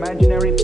imaginary